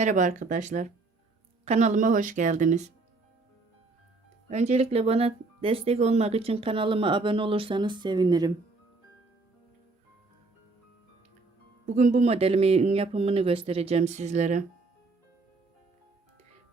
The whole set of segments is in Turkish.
Merhaba arkadaşlar. Kanalıma hoş geldiniz. Öncelikle bana destek olmak için kanalıma abone olursanız sevinirim. Bugün bu modelimin yapımını göstereceğim sizlere.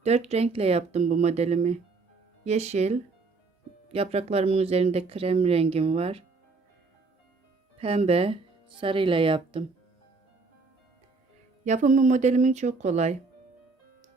Dört renkle yaptım bu modelimi. Yeşil, yapraklarımın üzerinde krem rengim var. Pembe, sarıyla yaptım. Yapımı modelimin çok kolay.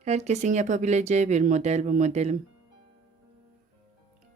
Herkesin yapabileceği bir model bu modelim.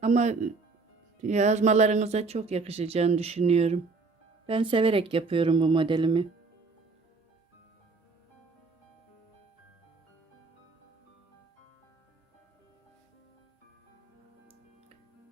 Ama yazmalarınıza çok yakışacağını düşünüyorum. Ben severek yapıyorum bu modelimi.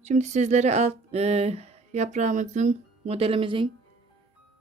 Şimdi sizlere alt, e, yaprağımızın, modelimizin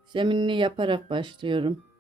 zeminini yaparak başlıyorum.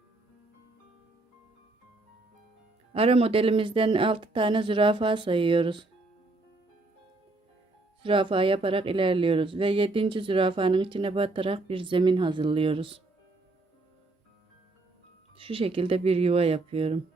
Ara modelimizden 6 tane zürafa sayıyoruz. Zürafa yaparak ilerliyoruz ve 7. zürafanın içine batarak bir zemin hazırlıyoruz. Şu şekilde bir yuva yapıyorum.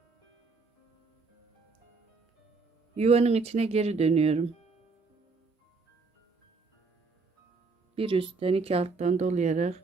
Yuvanın içine geri dönüyorum. Bir üstten iki alttan dolayarak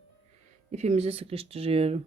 ipimizi sıkıştırıyorum.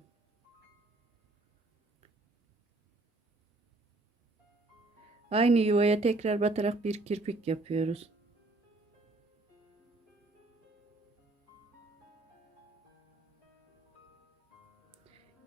Aynı yuvaya tekrar batarak bir kirpik yapıyoruz.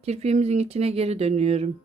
Kirpiğimizin içine geri dönüyorum.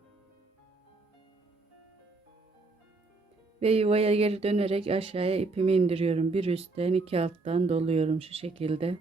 Ve yuvaya geri dönerek aşağıya ipimi indiriyorum. Bir üstten iki alttan doluyorum şu şekilde.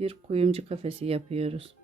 Bir kuyumcu kafesi yapıyoruz.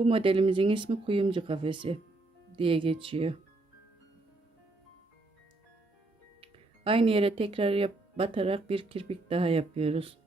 Bu modelimizin ismi kuyumcu kafesi diye geçiyor. Aynı yere tekrar yap batarak bir kirpik daha yapıyoruz.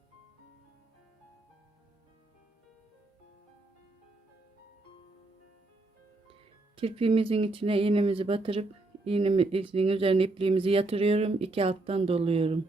Kirpiğimizin içine iğnemizi batırıp iğnemizin üzerine ipliğimizi yatırıyorum. iki alttan doluyorum.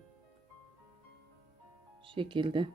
Şu şekilde.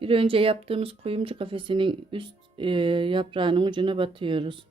Bir önce yaptığımız kuyumcu kafesinin üst e, yaprağının ucuna batıyoruz.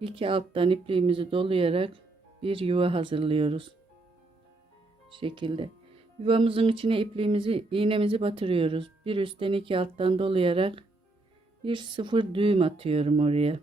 İki alttan ipliğimizi dolayarak bir yuva hazırlıyoruz. Şu şekilde. Yuvamızın içine ipliğimizi, iğnemizi batırıyoruz. Bir üstten iki alttan dolayarak bir sıfır düğüm atıyorum oraya.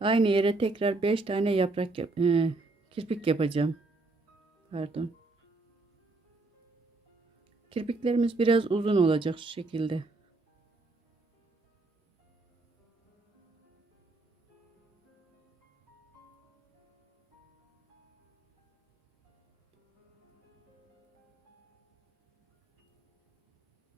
Aynı yere tekrar 5 tane yaprak yap, e, kirpik yapacağım. Pardon. Kirpiklerimiz biraz uzun olacak şu şekilde.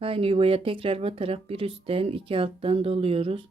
Aynı yuvaya tekrar batarak bir üstten iki alttan doluyoruz.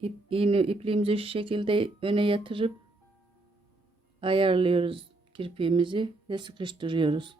İp, iğne, ipliğimizi şu şekilde öne yatırıp ayarlıyoruz kirpiğimizi ve sıkıştırıyoruz.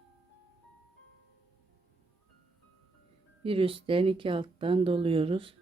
Bir üstten iki alttan doluyoruz.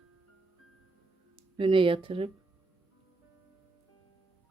Öne yatırıp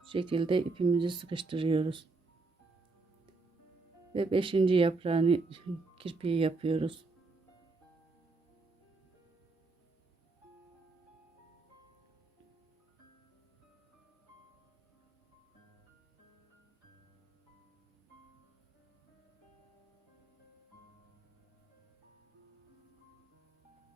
bu şekilde ipimizi sıkıştırıyoruz. Ve beşinci yaprağını kirpiği yapıyoruz.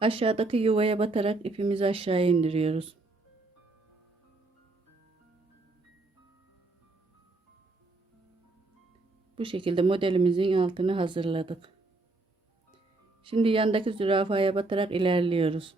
Aşağıdaki yuvaya batarak ipimizi aşağıya indiriyoruz. Bu şekilde modelimizin altını hazırladık. Şimdi yandaki zürafaya batarak ilerliyoruz.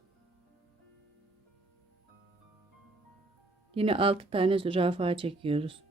Yine 6 tane zürafa çekiyoruz.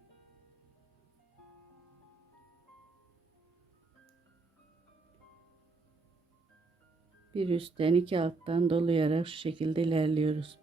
Bir üstten iki alttan dolayarak şu şekilde ilerliyoruz.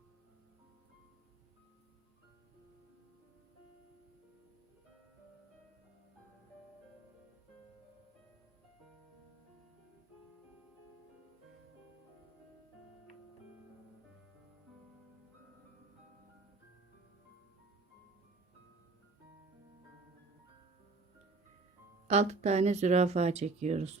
6 tane zürafa çekiyoruz.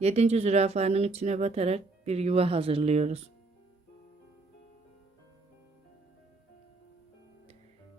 7. zürafanın içine batarak bir yuva hazırlıyoruz.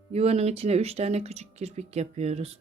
Yuvanın içine 3 tane küçük kirpik yapıyoruz.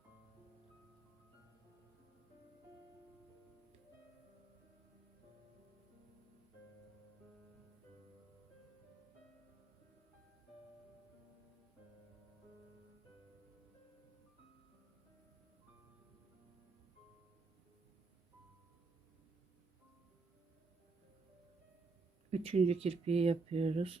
Üçüncü kirpiği yapıyoruz.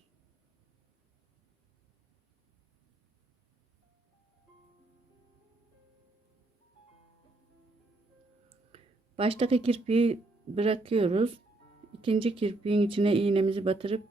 Baştaki kirpiği bırakıyoruz. İkinci kirpiğin içine iğnemizi batırıp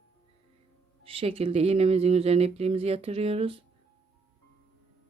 şu şekilde iğnemizin üzerine ipliğimizi yatırıyoruz.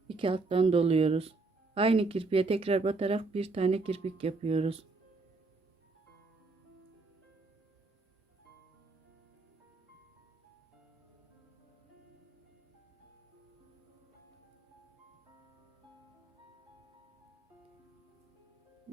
İki alttan doluyoruz. Aynı kirpiğe tekrar batarak bir tane kirpik yapıyoruz.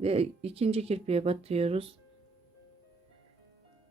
Ve ikinci kirpiğe batıyoruz.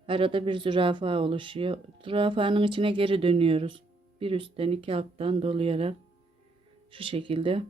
Arada bir zürafa oluşuyor. Zürafanın içine geri dönüyoruz. Bir üstten iki alttan dolayarak şu şekilde.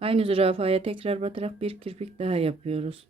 Aynı zürafaya tekrar batarak bir kirpik daha yapıyoruz.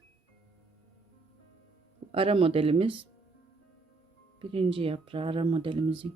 Ara modelimiz birinci yaprağı ara modelimizin.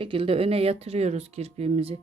Şekilde öne yatırıyoruz kirpiğimizi.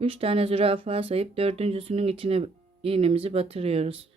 3 tane zürafa sayıp dördüncüsünün içine iğnemizi batırıyoruz.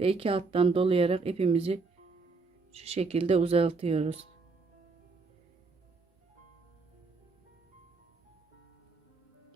Ve iki alttan dolayarak ipimizi şu şekilde uzatıyoruz.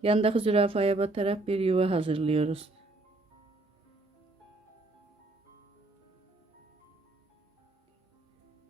Yandaki zürafaya batarak bir yuva hazırlıyoruz.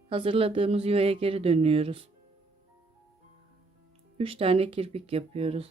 Hazırladığımız yuvaya geri dönüyoruz. 3 tane kirpik yapıyoruz.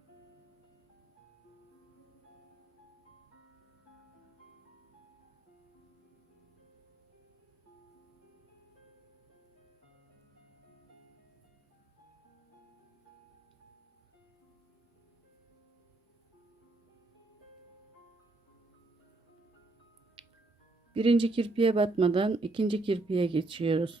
Birinci kirpiğe batmadan ikinci kirpiğe geçiyoruz.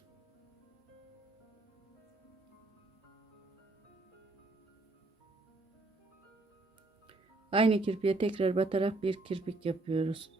Aynı kirpiğe tekrar batarak bir kirpik yapıyoruz.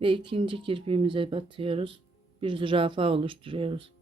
Ve ikinci kirpiğimize batıyoruz. Bir zürafa oluşturuyoruz.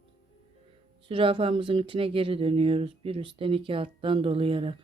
Zürafamızın içine geri dönüyoruz. Bir üstten iki alttan dolayarak.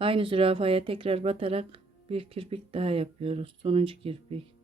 Aynı zürafaya tekrar batarak bir kirpik daha yapıyoruz. Sonuncu kirpik.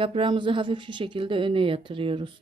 Yaprağımızı hafif şu şekilde öne yatırıyoruz.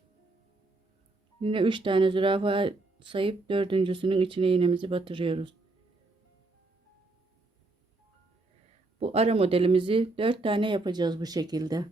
Yine 3 tane zürafa sayıp dördüncüsünün içine iğnemizi batırıyoruz. Bu ara modelimizi 4 tane yapacağız bu şekilde.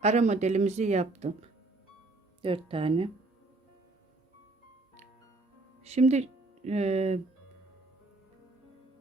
Ara modelimizi yaptım. 4 tane. Şimdi e,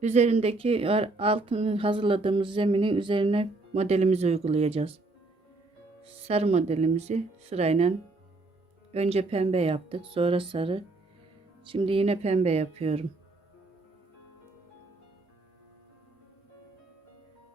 Üzerindeki altını hazırladığımız zeminin üzerine modelimizi uygulayacağız. Sarı modelimizi sırayla önce pembe yaptık, sonra sarı. Şimdi yine pembe yapıyorum.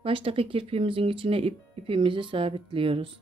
Baştaki kirpiğimizin içine ip, ipimizi sabitliyoruz.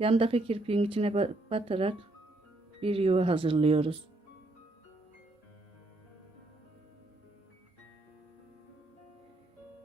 Yandaki kirpiğin içine batarak bir yuva hazırlıyoruz.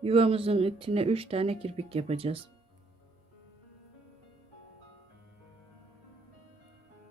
Yuvamızın içine 3 tane kirpik yapacağız.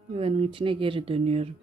Yuvanın içine geri dönüyorum.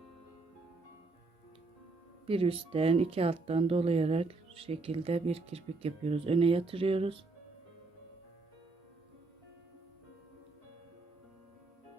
Bir üstten iki alttan dolayarak şekilde bir kirpik yapıyoruz. Öne yatırıyoruz.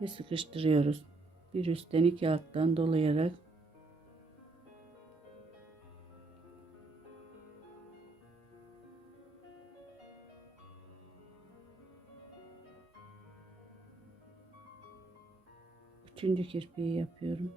Ve sıkıştırıyoruz. bir üstten iki alttan dolayarak üçüncü kirpiği yapıyorum.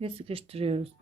Ve sıkıştırıyoruz.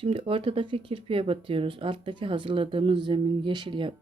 Şimdi ortadaki kirpiğe batıyoruz. Alttaki hazırladığımız zemin yeşil yap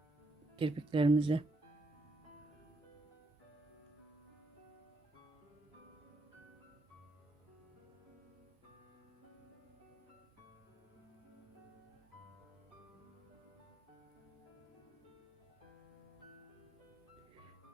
kirpiklerimize.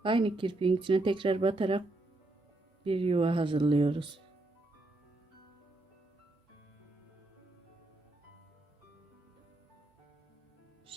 Aynı kirpiğin içine tekrar batarak bir yuva hazırlıyoruz.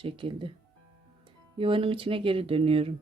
Şekilde. Yuvanın içine geri dönüyorum.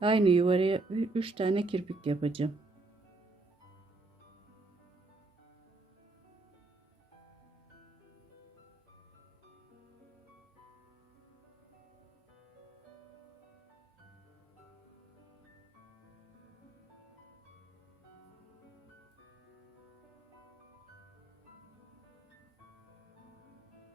Aynı yuvaya 3 tane kirpik yapacağım.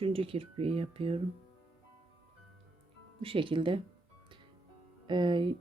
Üçüncü kirpiği yapıyorum. Bu şekilde. Ee,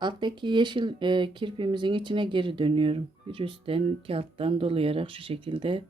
alttaki yeşil e, kirpiğimizin içine geri dönüyorum. Bir üstten iki alttan dolayarak şu şekilde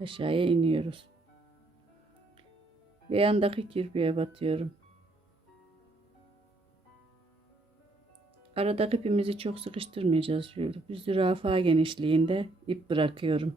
aşağıya iniyoruz. Ve yandaki kirpiğe batıyorum. Aradaki ipimizi çok sıkıştırmayacağız. Şöyle bir zürafa genişliğinde ip bırakıyorum.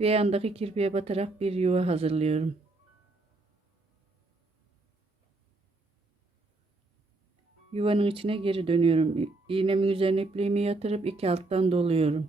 Bir yandaki kirpiğe batarak bir yuva hazırlıyorum. Yuvanın içine geri dönüyorum. İğnemin üzerine ipliğimi yatırıp iki alttan doluyorum.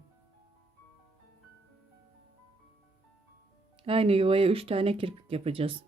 Aynı yuvaya üç tane kirpik yapacağız.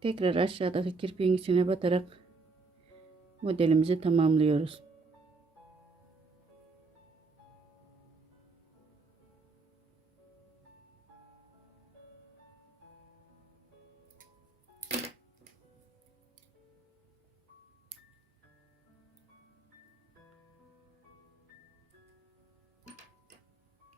Tekrar aşağıdaki kirpiğin içine batarak modelimizi tamamlıyoruz.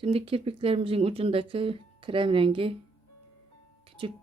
Şimdi kirpiklerimizin ucundaki krem rengi küçük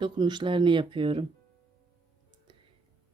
dokunuşlarını yapıyorum.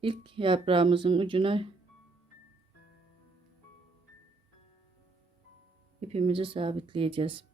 İlk yaprağımızın ucuna ipimizi sabitleyeceğiz.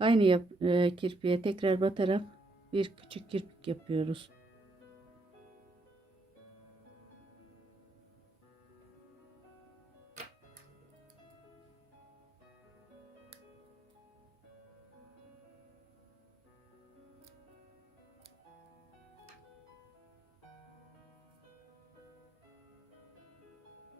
Aynı yap, e, kirpiğe tekrar batarak bir küçük kirpik yapıyoruz.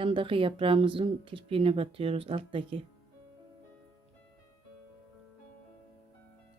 Yandaki yaprağımızın kirpiğine batıyoruz alttaki.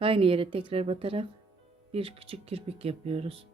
Aynı yere tekrar batarak bir küçük kirpik yapıyoruz.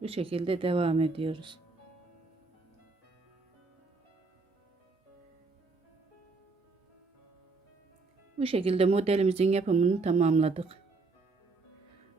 Bu şekilde devam ediyoruz. Bu şekilde modelimizin yapımını tamamladık.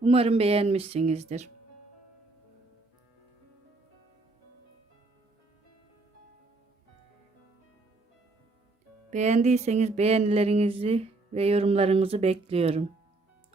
Umarım beğenmişsinizdir. Beğendiyseniz beğenilerinizi ve yorumlarınızı bekliyorum.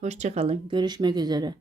Hoşçakalın. Görüşmek üzere.